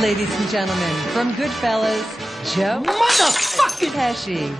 Ladies and gentlemen, from Goodfellas, Joe Motherfucking Pesci.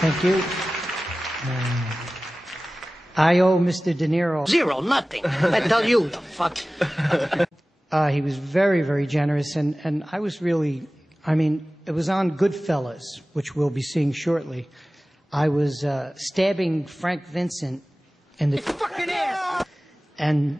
Thank you. Uh, I owe Mr. De Niro. zero, nothing. I tell you, the fuck. Uh, he was very, very generous, and, and I was really, I mean, it was on Goodfellas, which we'll be seeing shortly. I was uh, stabbing Frank Vincent in the Fucking ass. and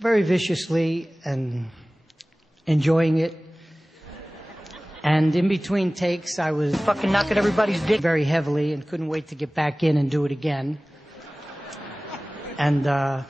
very viciously and enjoying it. And in between takes, I was Fucking knocking everybody's dick. very heavily and couldn't wait to get back in and do it again. And uh,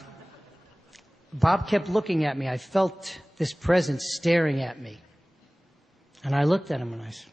Bob kept looking at me. I felt this presence staring at me. And I looked at him and I said,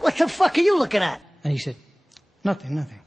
What the fuck are you looking at? And he said, nothing, nothing.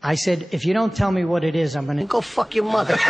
I said, if you don't tell me what it is, I'm going to. Go fuck your mother.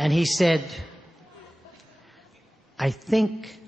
And he said, I think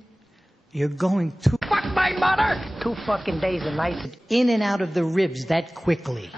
you're going to fuck my mother. Two fucking days and nights. in and out of the ribs that quickly.